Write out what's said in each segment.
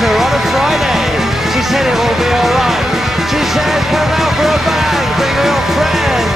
her on a Friday. She said it will be alright. She said, come out for a bang, bring your friend,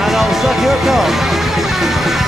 and I'll suck your cock.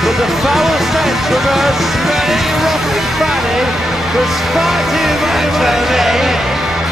But the foul stench from her smelly, rotting fanny was far too much for me.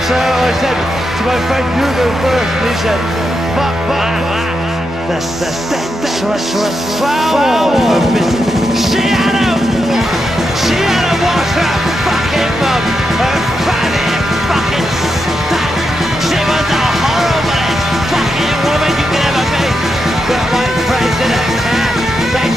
So I said to my friend, you go first, and he said, but, but, but, the, the stench was, was foul. She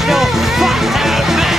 her me.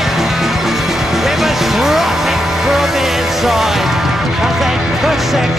It was rotting from the inside as they pushed their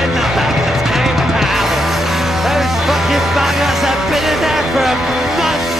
in the back of the pal. Those fucking buggers have been in there for months.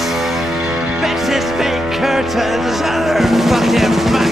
Mrs. Big curtains fucking.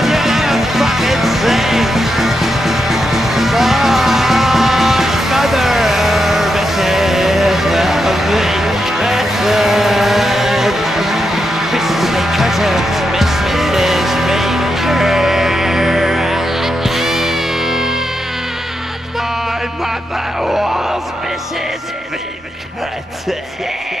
My mother was Mrs. Big.